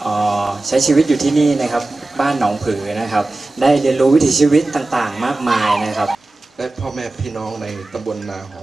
เอ่อใช้ชีวิตอยู่ที่นี่นะครับบ้านหนองผือนะครับ ได้เรียนรู้วิถีชีวิตต่างๆ มากมายนะครับ และพ่อแม่พี่น้องในตำบลนาหอ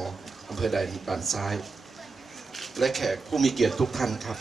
อำเภอใดด่านซ้าย และแขกผู้มีเกียรติทุกท่านครับ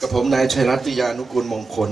กับผมนายชัยรัตติยานุกูลมงคล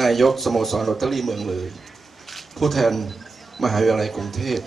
นายกสโมสรโรตารี่เมืองเลย ผู้แทนมหาวิทยาลัยกรุงเทพ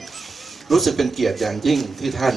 รู้สึกเป็นเกียรติอย่างยิ่งที่ท่าน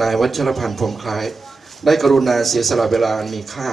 นายวัชรพันธ์พรมคล้าย ได้กรุณาเสียสละเวลามีค่า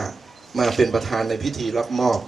มาเป็นประธานในพิธีรับมอบ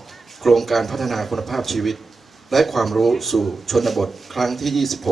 โครงการพัฒนาคุณภาพชีวิต และความรู้สู่ชนบทครั้งที่ 26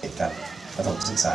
เอกกันประถมศึกษา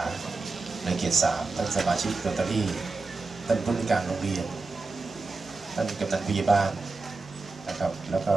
ในเขตสามท่านสมาชิกโรตารี่ ท่านผู้ในการโรงเรียน ท่านกำนันผู้ใหญ่บ้าน นะครับ แล้วก็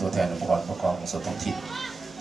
ตัวแทนองค์กรปกครองส่วนท้องถิ่น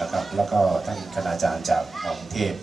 นะครับ แล้วก็ท่านคณาจารย์จากมอกรุงเทพ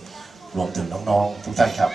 รวมถึงน้องๆทุกท่านครับ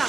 สู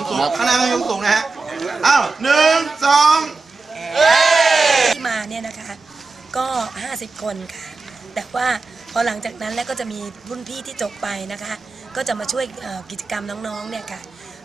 งสูงข้างหน้าไม่ยกสูงนะฮะ อ้าวหนึ่งสองที่มาเนี่ยนะคะก็ 50 คนค่ะ แต่ว่าพอหลังจากนั้นแล้วก็จะมีรุ่นพี่ที่จบไปนะคะ ก็จะมาช่วยกิจกรรมน้องๆเนี่ยค่ะ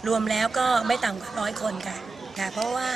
รวมแล้วก็ไม่ต่ำกว่าร้อยคนค่ะค่ะ เพราะว่า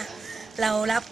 เรารับ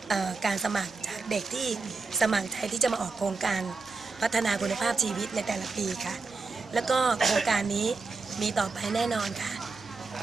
การสมัครจากเด็กที่สมัครใจที่จะมาออกโครงการ พัฒนาคุณภาพชีวิตในแต่ละปีค่ะ แล้วก็โครงการนี้มีต่อไปแน่นอนค่ะ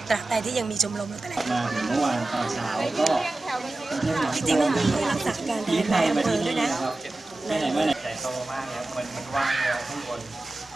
ตราบใดที่ยังมีชมรมเราแต่ละมาถึงเมื่อวานตอนเช้าก็กรุงเทพมหานจคริงๆรต้องมีรักษาการพีแททนในนายมาอำเภที่อด้วยนี่นะนะครับไม่ไหนไม่ไหนใหญ่โตมากนะครับมันมันว่างแล้วข้างบน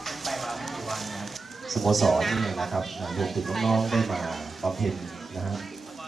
ขึ้นไปมาไม่กี่วันนะครับสโมสรนี่นะครับรวมถึงน้องๆได้มาบำเพ็ญนะฮะ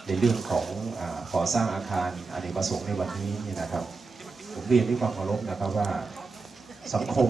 ในเรื่องของอาก่อสร้างอาคารอเนกประสงค์ในวันนี้เนี่ยนะครับ ผมเรียนด้วยความเคารพนะครับว่า สังคม